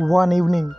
One evening,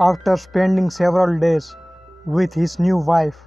after spending several days with his new wife,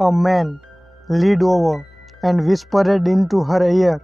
a man leaned over and whispered into her ear,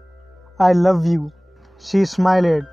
I love you. She smiled,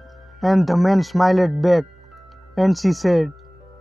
and the man smiled back, and she said,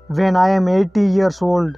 When I am 80 years old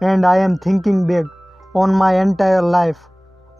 and I am thinking back on my entire life,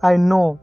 I know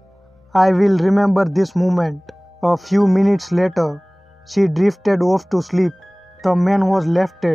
I will remember this moment. A few minutes later, she drifted off to sleep. The man was left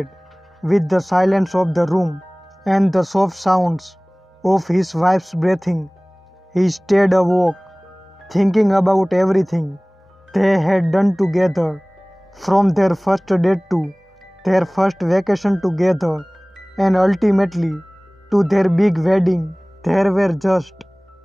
with the silence of the room and the soft sounds of his wife's breathing. He stayed awoke, thinking about everything they had done together, from their first date to their first vacation together, and ultimately to their big wedding. There were just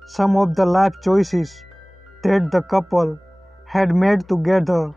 some of the life choices that the couple had made together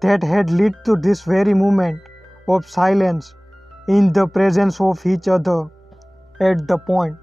that had led to this very moment of silence in the presence of each other. At the point,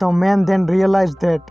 the man then realized that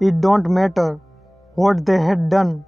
it don't matter what they had done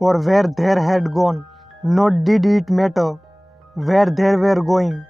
or where they had gone, nor did it matter where they were going.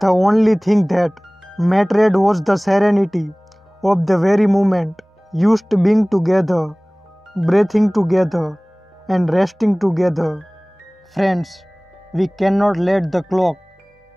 The only thing that mattered was the serenity of the very moment, used to being together, breathing together, and resting together. Friends, we cannot let the clock,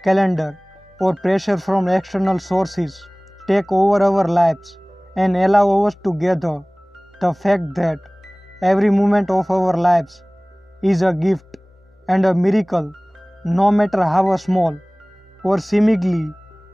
calendar, or pressure from external sources take over our lives and allow us to gather the fact that every moment of our lives is a gift and a miracle, no matter how small or seemingly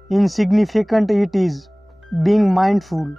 insignificant it is. Being mindful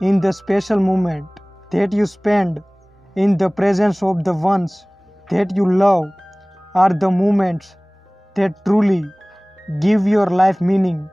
in the special moment that you spend in the presence of the ones that you love are the moments that truly give your life meaning.